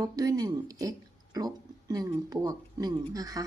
ลบด้วย1 x ลบ1บวก1นะคะ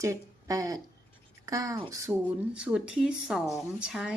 เจ็ดแปดเก้าศูนย์สูตรที่สองใช้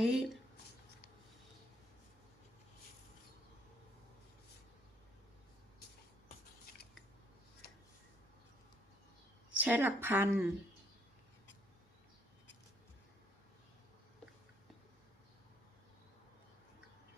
ใช้หลักพัน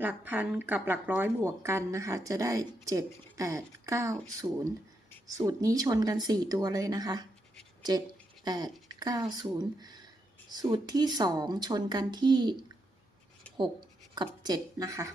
หลักพันกับหลักร้อยบวกกันนะคะ จะได้เจ็ดแปดเก้าศูนย์สูตรนี้ชนกันสี่ตัวเลยนะคะเจ็ดแปดเก้าศูนย์สูตรที่สองชนกันที่หกกับเจ็ดนะคะ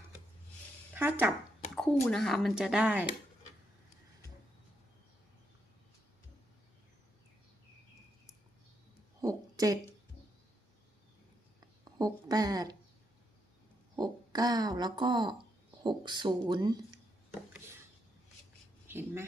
ถ้าจับคู่นะคะมันจะได้หกเจ็ ดหกแปดหกเก้าแล้วก็หกศูนย์เห็นไหม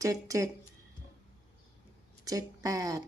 เจ็ดเจ็ดเจ็ดแปด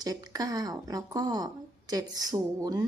เจ็ดเก้าแล้วก็เจ็ดศูนย์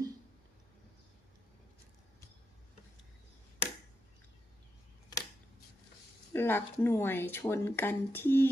หลักหน่วยชนกันที่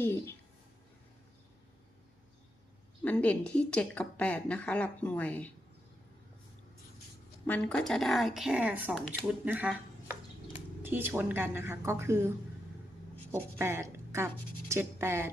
มันเด่นที่เจ็ดกับแปดนะคะ หลักหน่วย มันก็จะได้แค่สองชุดนะคะ ที่ชนกันนะคะก็คือหกแปดกับเจ็ดแปด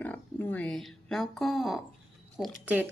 หลักหน่วยแล้วก็หกเจ็ด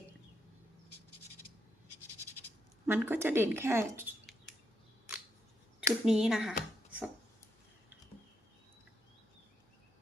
มันก็จะเด่นแค่ ชุดนี้นะคะ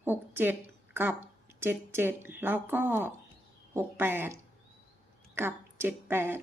หกเจ็ดกับเจ็ดเจ็ดแล้วก็หกแปดกับเจ็ดแปด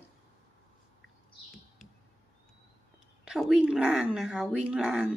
ถ้าวิ่งล่างนะคะ วิ่งล่าง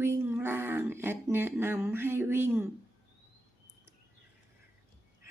วิ่งล่าง แอดแนะนำให้วิ่ง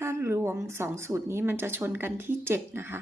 ถ้ารวมสองสูตรนี้มันจะชนกันที่เจ็ดนะคะ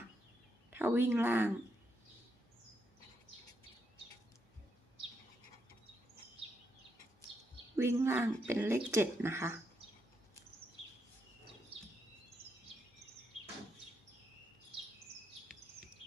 ถ้าวิ่งล่าง วิ่งล่างเป็นเลขเจ็ดนะคะ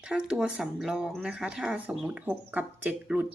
ถ้าตัวสำรองนะคะ ถ้าสมมุติหกกับเจ็ดหลุด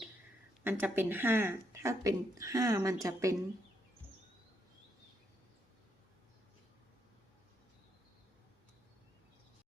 มันจะเป็นห้าถ้าเป็นห้ามันจะเป็น